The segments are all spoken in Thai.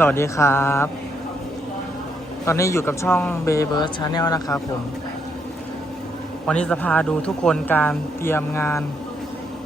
สวัสดีครับ ตอนนี้อยู่กับช่อง b a y b i r d Channel นะครับผม วันนี้จะพาดูทุกคนการเตรียมงาน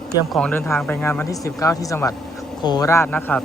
เตรียมของเดินทางไปงานวันที่ 19 ที่จังหวัดโคราชนะครับ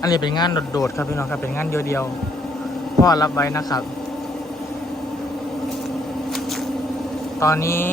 อันนี้เป็นงานโดดๆครับพี่น้องครับ เป็นงานเดียวๆ พ่อรับไว้นะครับ ตอนนี้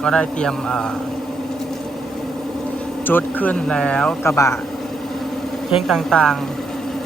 ก็ได้เตรียมเอ่อชุดขึ้นแล้วกระบะ ลงต่าง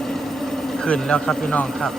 ๆ ขึ้นแล้วครับพี่น้องครับ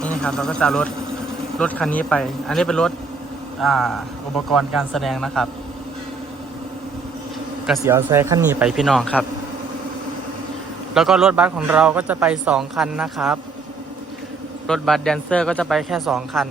นี่ครับเราก็จะรถรถคันนี้ไป อันนี้เป็นรถอ่าอุปกรณ์การแสดงนะครับกระเสียวแซคันนี้ไปพี่น้องครับ แล้วก็รถบัสของเราก็จะไปสองคันนะครับ รถบัสแดนเซอร์ก็จะไปแค่สองคัน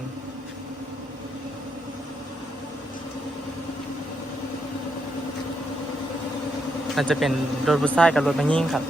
มันจะเป็นรถบุษไซกับรถแมงยิ่งครับ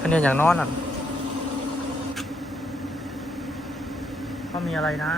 อันนี้อย่างนอนอะก็มีอะไรนะ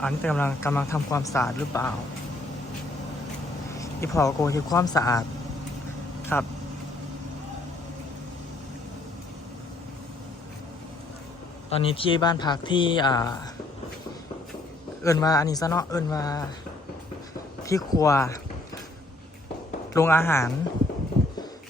อันนี้กำลังกำลังทำความสะอาดหรือเปล่าที่พอโกคือความสะอาดครับ ตอนนี้ที่บ้านพักที่อ่าเอินมาอันนี้ซะเนาะเอินมาที่ครัวโรงอาหาร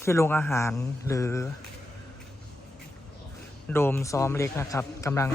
ที่โรงอาหารหรือ โดมซ้อมเล็กนะครับกำลัง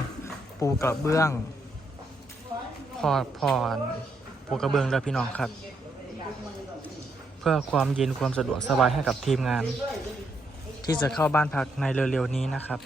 ปูกระเบื้อง พอพอนปูกระเบื้องเลยพี่น้องครับ เพื่อความเย็นความสะดวกสบายให้กับทีมงาน ที่จะเข้าบ้านพักในเร็วๆนี้นะครับ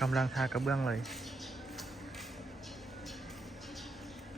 กำลังทากระเบื้องเลย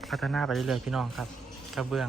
พัฒนาไปเรื่อยๆพี่น้องครับ กระเบื้อง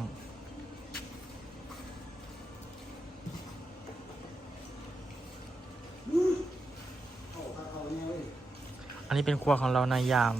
อันนี้เป็นครัวของเราในยาม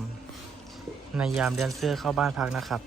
ในยามแดนเซอร์เข้าบ้านพักนะครับ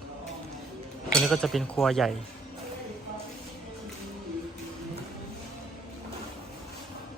ตัวนี้ก็จะเป็นครัวใหญ่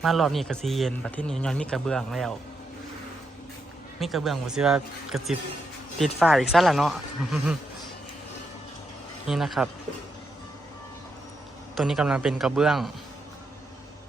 มารอบนี้กระซีเย็นประเทศนี้ย้อนมีกระเบื้องแล้ว มีกระเบื้องผมสิว่ากระจิบติดฝ้าอีกสั้นละเนาะ นี่นะครับ ตัวนี้กำลังเป็นกระเบื้อง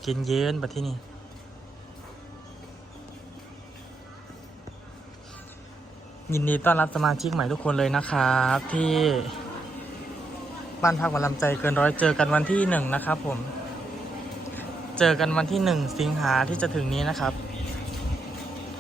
เย็นเย็นประเทศนี้ยินดีต้อนรับสมาชิกใหม่ทุกคนเลยนะครับที่บ้านพักหมอลำใจเกินร้อยเจอกันวันที่หนึ่งนะครับผม เจอกันวันที่หนึ่งสิงหาที่จะถึงนี้นะครับ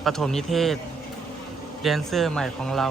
ปฐมนิเทศเดนเซอร์ใหม่ของเรา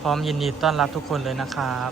พร้อมยินดีต้อนรับทุกคนเลยนะครับ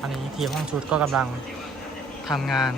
อันนี้ทีมห้องชุดก็กำลังทำงาน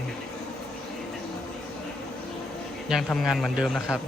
ยังทำงานเหมือนเดิมนะครับ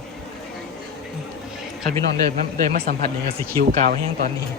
ใครพี่น้องได้มาได้มาสัมผัสเองกับสีคิวกาวแห้งตอนนี้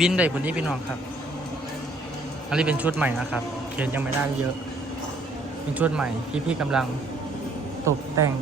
วินได้บนนี้พี่น้องครับ อันนี้เป็นชุดใหม่นะครับ เขียนยังไม่ได้เยอะ เป็นชุดใหม่ที่พี่กำลังตกแต่ง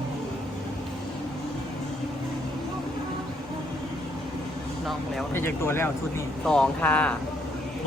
น้องแล้วให้จากตัวแล้วชุดนี้สองค่ะ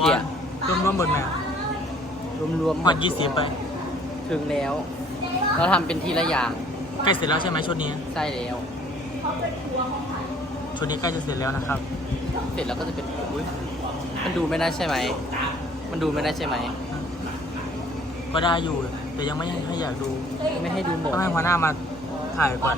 บอลร่วมร่วมบนแมวรวมรวมพอดยี่สิบไป ถึงแล้ว เราทำเป็นทีละอย่าง ใกล้เสร็จแล้วใช่ไหมชุดนี้ ใช่แล้ว ชุดนี้ใกล้จะเสร็จแล้วนะครับ เสร็จแล้วก็จะเป็นอุ้ยมันดูไม่ได้ใช่ไหม มันดูไม่ได้ใช่ไหม ก็ได้อยู่ แต่ยังไม่ให้ให้อยากดูไม่ให้ดูหมดต้องให้หัวหน้ามาถ่ายก่อน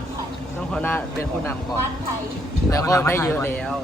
ต้องหัวหน้าเป็นผู้นำก่อน แล้วก็ได้เยอะแล้ว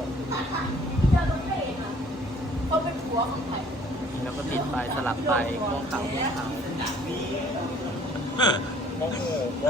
แล้วก็ติดไปสลับไปม่วงขาวม่วงขาว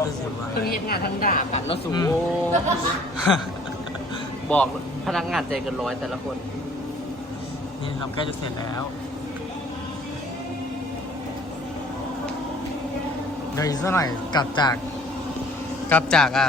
รู้สึกว่าคือเฮ็ดงานทั้งด่ากันแล้วสูอืม บอกพนักงานใจเกินร้อยแต่ละคน นี่ครับใกล้จะเสร็จแล้วเดี๋ยวอีกสักหน่อยกลับจาก กลับจากอะ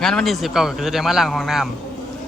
งานวันที่สิบเก้าก็จะได้มาล้างห้องน้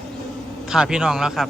ำถ่ายพี่น้องแล้วครับ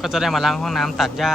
ก็จะได้มาล้างห้องน้ำตัดหญ้า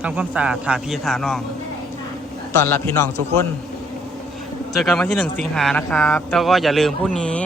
ทำความสะอาดถ่าพี่ถ่าน้อง ตอนรับพี่น้องทุกคน เจอกันวันที่หนึ่งสิงหานะครับแล้วก็อย่าลืมพรุ่งนี้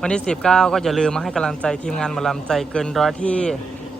วันที่ 19 ก็อย่าลืมมาให้กำลังใจทีมงานหมาลำใจเกินร้อยที่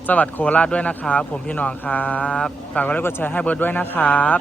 จังหวัดโคราชด้วยนะครับ ผมพี่น้องครับฝากกดไลค์กดแชร์ให้เบิร์ดด้วยนะครับ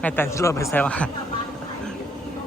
ในแต่งชิโรถไปใส่มา